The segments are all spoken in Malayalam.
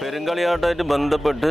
പെരുങ്കളിയാട്ടമായിട്ട് ബന്ധപ്പെട്ട്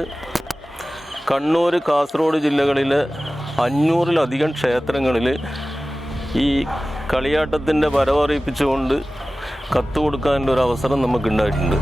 കണ്ണൂർ കാസർഗോഡ് ജില്ലകളിലെ അഞ്ഞൂറിലധികം ക്ഷേത്രങ്ങളിൽ ഈ കളിയാട്ടത്തിന്റെ വരവറിയിപ്പിച്ചുകൊണ്ട് കത്ത് കൊടുക്കാനുള്ള ഒരു അവസരം നമുക്കുണ്ടായിട്ടുണ്ട്.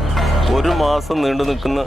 ഒരു മാസം നീണ്ടു നിൽക്കുന്ന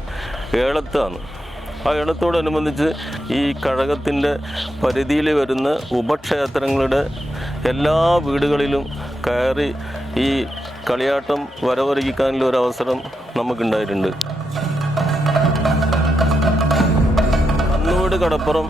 ഏളത്താണ്. ആ ഏളത്തോടനുബന്ധിച്ച് ഈ കഴകത്തിന്റെ പരിധിയിൽ വരുന്ന ഉപക്ഷേത്രങ്ങളുടെ എല്ലാ വീടുകളിലും കയറി ഈ കളിയാട്ടം വരവറിയിക്കാനുള്ള ഒരു അവസരം നമുക്കുണ്ടായിട്ടുണ്ട്. കണ്ണൂട് കടപ്പുറം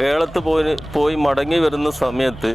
വേളത്ത് പോയി പോയി മടങ്ങി വരുന്ന സമയത്ത്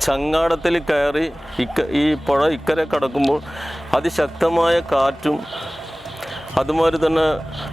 ചങ്ങാടത്തിൽ കയറി ഇക്ക ഈ പുഴ ഇക്കരെ കടക്കുമ്പോൾ അതിശക്തമായ കാറ്റും അതുമാതിരി തന്നെ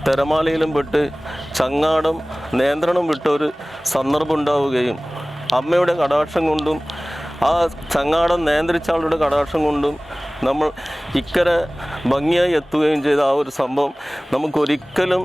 തിരമാലയിലും പെട്ട് ചങ്ങാടം നിയന്ത്രണം വിട്ട ഒരു സന്ദർഭം ഉണ്ടാവുകയും അമ്മയുടെ കടാക്ഷം കൊണ്ടും ആ ചങ്ങാടം നിയന്ത്രിച്ച ആളുടെ കടാക്ഷം കൊണ്ടും നമ്മൾ ഇക്കരെ ഭംഗിയായി എത്തുകയും ചെയ്ത ആ ഒരു സംഭവം നമുക്കൊരിക്കലും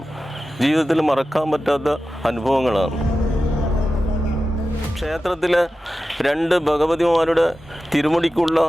ജീവിതത്തിൽ മറക്കാൻ പറ്റാത്ത അനുഭവങ്ങളാണ്. ക്ഷേത്രത്തിലെ രണ്ട് ഭഗവതിമാരുടെ തിരുമുടിക്കുള്ള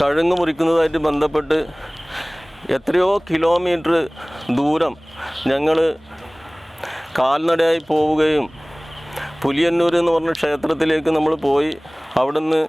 കഴുങ്ങ് മുറിക്കുന്നതായിട്ട് ബന്ധപ്പെട്ട് എത്രയോ കിലോമീറ്റർ ദൂരം ഞങ്ങൾ കാൽനടയായി പോവുകയും പുലിയന്നൂർ എന്ന് പറഞ്ഞ ക്ഷേത്രത്തിലേക്ക് നമ്മൾ പോയി. അവിടുന്ന്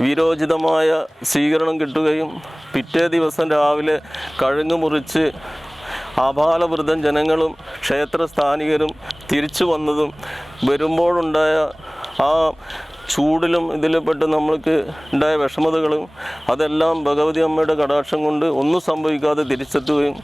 വീരോചിതമായ സ്വീകരണം കിട്ടുകയും പിറ്റേ ദിവസം രാവിലെ കഴുങ്ങ് മുറിച്ച് അപാലവൃദ്ധം ജനങ്ങളും ക്ഷേത്രസ്ഥാനികരും തിരിച്ചു വന്നതും വരുമ്പോഴുണ്ടായ ആ ചൂടിലും ഇതിലും പെട്ട് നമ്മൾക്ക് ഉണ്ടായ വിഷമതകളും അതെല്ലാം ഭഗവതി അമ്മയുടെ കടാക്ഷം കൊണ്ട് ഒന്നും സംഭവിക്കാതെ തിരിച്ചെത്തുകയും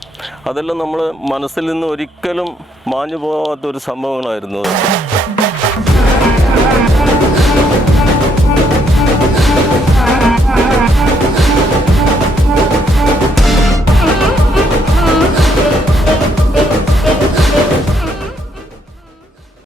അതെല്ലാം നമ്മൾ മനസ്സിൽ നിന്ന് ഒരിക്കലും മാഞ്ഞു പോകാത്ത ഒരു സംഭവങ്ങളായിരുന്നു Música